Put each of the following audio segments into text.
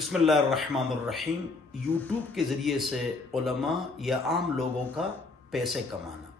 बिस्मिल्लाहिर्रहमानिर्रहीम। यूट्यूब के ज़रिए से या आम लोगों का पैसे कमाना।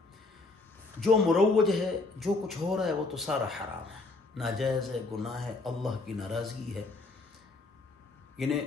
जो मुरवज है, जो कुछ हो रहा है, वो तो सारा हराम है। नाजायज़ है, गुनाह है, अल्लाह की नाराज़गी है। यानी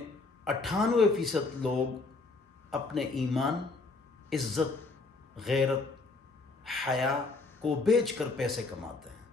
अट्ठानवे फ़ीसद लोग अपने ईमान, इज़्ज़त, गैरत, हया को बेच कर पैसे कमाते हैं।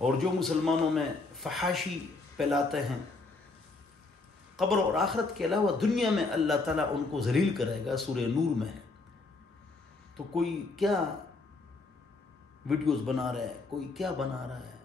और जो मुसलमानों में फहाशी फैलाते हैं कब्र और आखरत के अलावा दुनिया में अल्लाह ताला उनको जलील करेगा सूर्य नूर में है। तो कोई क्या वीडियोस बना रहा है? कोई क्या बना रहा है?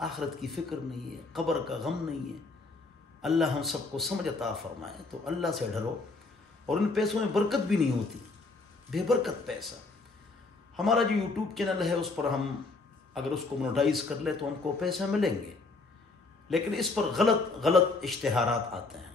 आखरत की फ़िक्र नहीं है कब्र का गम नहीं है। अल्लाह हम सबको समझ अता फरमाए तो अल्लाह से डरो और इन पैसों में बरकत भी नहीं होती, बेबरकत पैसा। हमारा जो यूट्यूब चैनल है, उस पर हम अगर उसको मोनोटाइज कर ले तो हमको पैसे मिलेंगे। लेकिन इस पर गलत गलत इश्तहारात आते हैं।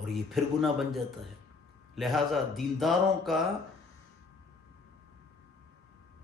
और ये फिर गुना बन जाता है। लिहाजा दीनदारों का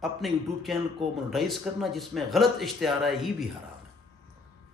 अपने यूट्यूब चैनल को मोनोटाइज करना जिसमें गलत इश्तहार है ही भी हराम है।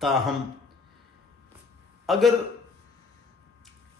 ताहम, अगर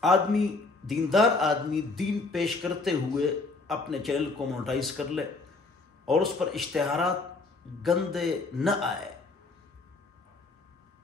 आदमी, दीनदार आदमी दीन पेश करते हुए अपने चैनल को मोनोटाइज कर ले और उस पर इश्तहारात गंदे न आए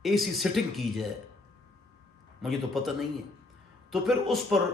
ऐसी सेटिंग की जाए, मुझे तो पता नहीं है। तो फिर उस पर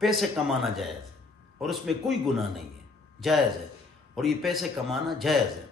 पैसे कमाना जायज़ है और उसमें कोई गुनाह नहीं है, जायज़ है। और ये पैसे कमाना जायज़ है।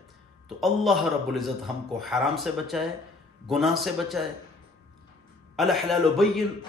तो अल्लाह रब्बुल इज़्ज़त हमको हराम से बचाए, गुनाह से बचाए। अल हलाल बैन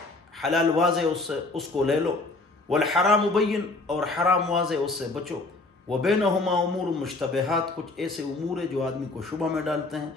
हलाल वाज उससे, उसको ले लो। वल हराम और हराम वाज उससे बचो। वह बेनहुमा उमूर मुश्तबहात, कुछ ऐसे उमूर है जो आदमी को शुबा में डालते हैं।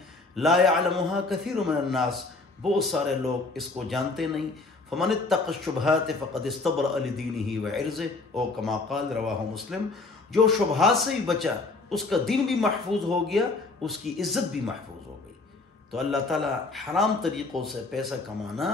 कसीर नास बहुत सारे लोग इसको जानते नहीं। फ़मन तक शुबहत फ़कद इस्तबर अलीदीन ही व अर्ज़ ओ कमाकाल रवा मुस्लिम, जो शुबहत से ही बचा, उसका दिन भी महफूज हो गया, उसकी इज़्ज़त भी महफूज हो गई। तो अल्लाह ताला हराम तरीक़ों से पैसा कमाना,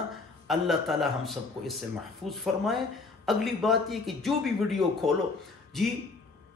अल्लाह ताला हम सबको इससे महफूज फरमाए। अगली बात ये कि जो भी वीडियो खोलो, जी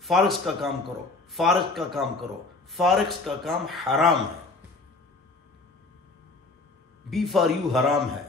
फारक्स का काम करो फारक का काम करो फारक्स का काम हराम है। बी फॉर यू हराम है।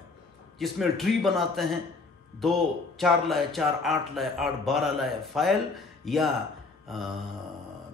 जिसमें ट्री बनाते हैं, दो, चार लाए, चार, आठ लाए, आठ, बारह लाए फ़ाइल, या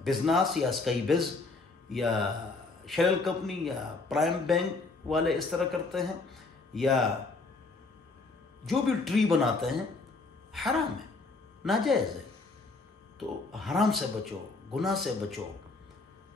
बिज़नेस, या स्काई बिज, या शेल कंपनी, या प्राइम बैंक वाले इस तरह करते हैं, या जो भी ट्री बनाते हैं, हराम है, नाजायज़ है। तो हराम से बचो, गुनाह से बचो।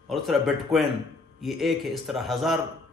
और इस तरह बिटकॉइन, ये एक है, इस तरह हज़ार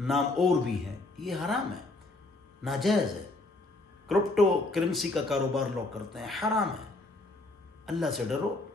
नाम और भी हैं। ये हराम है। नाजायज़ है। क्रिप्टो करेंसी का कारोबार लोग करते हैं। हराम है। अल्लाह से डरो।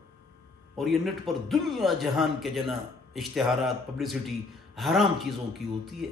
और ये नेट पर दुनिया जहान के जना इश्तहारात पब्लिसिटी हराम चीज़ों की होती है।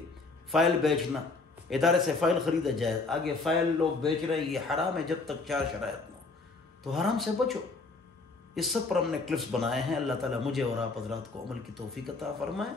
फ़ाइल बेचना। इदारे से फ़ाइल ख़रीदा जाए। आगे फ़ाइल लोग बेच रहे हैं। ये हराम है जब तक चार शरात न हो। तो हराम से बचो। इस सब पर हमने क्लिप्स बनाए हैं। अल्लाह ताला मुझे और आप हजरात को अमल की तोफ़ी अता फ़रमाए।